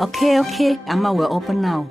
Okay, okay. Amma will open now.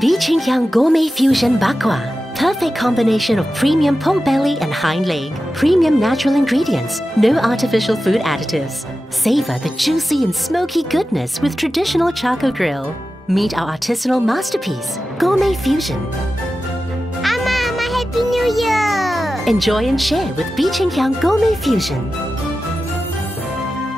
Bee Cheng Gourmet Fusion Bakkwa. Perfect combination of premium pork belly and hind leg. Premium natural ingredients. No artificial food additives. Savor the juicy and smoky goodness with traditional charcoal grill. Meet our artisanal masterpiece, Gourmet Fusion. Amma, Amma, Happy New Year! Enjoy and share with Bee Cheng Gourmet Fusion.